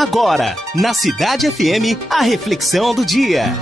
Agora, na Cidade FM, a reflexão do dia.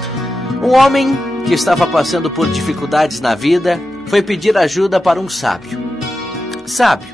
Um homem que estava passando por dificuldades na vida foi pedir ajuda para um sábio. Sábio,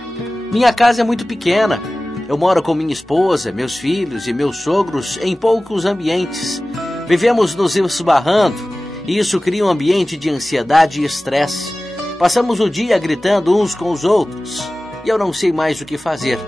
minha casa é muito pequena. Eu moro com minha esposa, meus filhos e meus sogros em poucos ambientes. Vivemos nos esbarrando e isso cria um ambiente de ansiedade e estresse. Passamos o dia gritando uns com os outros e eu não sei mais o que fazer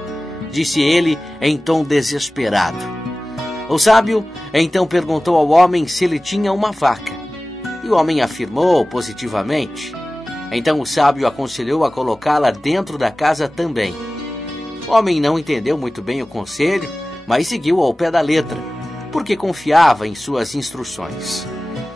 disse ele em tom desesperado. O sábio então perguntou ao homem se ele tinha uma vaca. E o homem afirmou positivamente. Então o sábio aconselhou a colocá-la dentro da casa também. O homem não entendeu muito bem o conselho, mas seguiu ao pé da letra, porque confiava em suas instruções.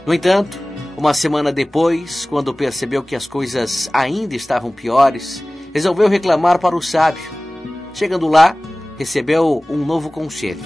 No entanto, uma semana depois, quando percebeu que as coisas ainda estavam piores, resolveu reclamar para o sábio Chegando lá, recebeu um novo conselho.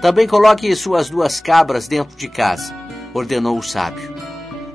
Também coloque suas duas cabras dentro de casa, ordenou o sábio.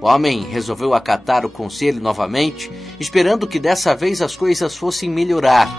O homem resolveu acatar o conselho novamente, esperando que dessa vez as coisas fossem melhorar.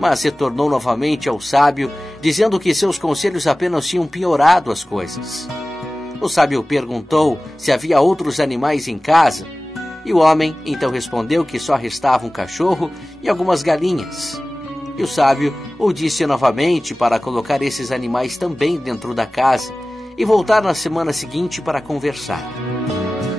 Mas retornou novamente ao sábio, dizendo que seus conselhos apenas tinham piorado as coisas. O sábio perguntou se havia outros animais em casa, e o homem então respondeu que só restava um cachorro e algumas galinhas. E o sábio o disse novamente para colocar esses animais também dentro da casa e voltar na semana seguinte para conversar.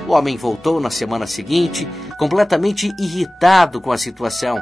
O homem voltou na semana seguinte, completamente irritado com a situação.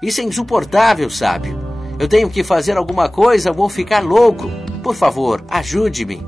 Isso é insuportável, sábio. Eu tenho que fazer alguma coisa, vou ficar louco. Por favor, ajude-me.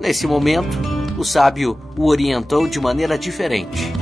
Nesse momento, o sábio o orientou de maneira diferente.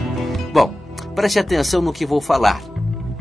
Bom, preste atenção no que vou falar.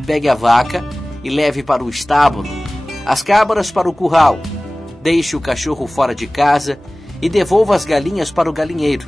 Pegue a vaca e leve para o estábulo, as cabras para o curral, deixe o cachorro fora de casa e devolva as galinhas para o galinheiro.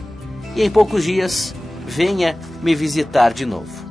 E em poucos dias, venha me visitar de novo.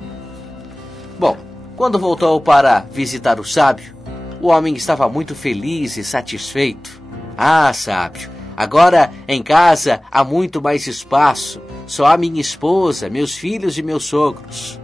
Bom, quando voltou para visitar o sábio, o homem estava muito feliz e satisfeito. Ah, sábio, agora em casa há muito mais espaço. Só há minha esposa, meus filhos e meus sogros.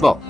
Bom,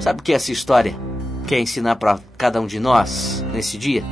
sabe o que essa história quer ensinar para cada um de nós nesse dia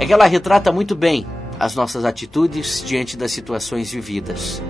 é que ela retrata muito bem as nossas atitudes diante das situações vividas.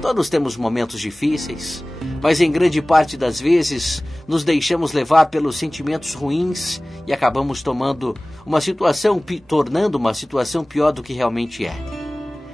Todos temos momentos difíceis, mas em grande parte das vezes nos deixamos levar pelos sentimentos ruins e acabamos tomando uma situação, tornando uma situação pior do que realmente é.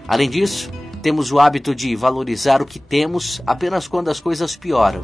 Além disso, temos o hábito de valorizar o que temos apenas quando as coisas pioram,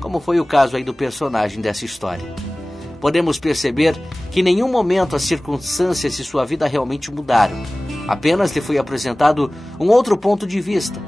como foi o caso aí do personagem dessa história podemos perceber que em nenhum momento as circunstâncias de sua vida realmente mudaram. Apenas lhe foi apresentado um outro ponto de vista,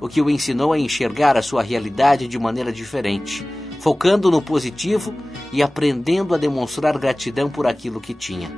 o que o ensinou a enxergar a sua realidade de maneira diferente, focando no positivo e aprendendo a demonstrar gratidão por aquilo que tinha.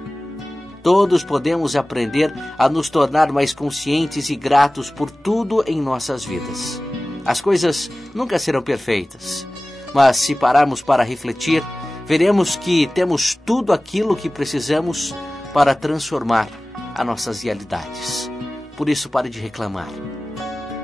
Todos podemos aprender a nos tornar mais conscientes e gratos por tudo em nossas vidas. As coisas nunca serão perfeitas, mas se pararmos para refletir, veremos que temos tudo aquilo que precisamos para transformar as nossas realidades. Por isso, pare de reclamar.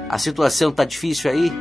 A situação está difícil aí,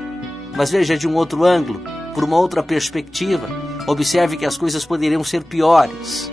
mas veja de um outro ângulo, por uma outra perspectiva. Observe que as coisas poderiam ser piores.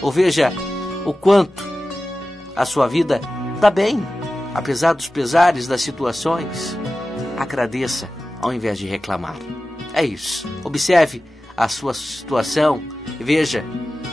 Ou veja o quanto a sua vida está bem, apesar dos pesares das situações. Agradeça ao invés de reclamar. É isso. Observe a sua situação e veja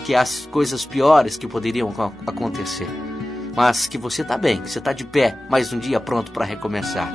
que há coisas piores que poderiam acontecer. Mas que você está bem, que você está de pé, mais um dia pronto para recomeçar.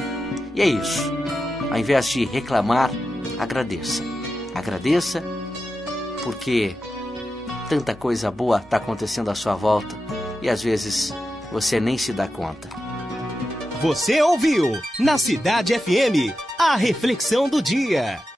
E é isso. Ao invés de reclamar, agradeça. Agradeça porque tanta coisa boa está acontecendo à sua volta e às vezes você nem se dá conta. Você ouviu na Cidade FM a reflexão do dia.